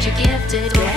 aren't you gifted?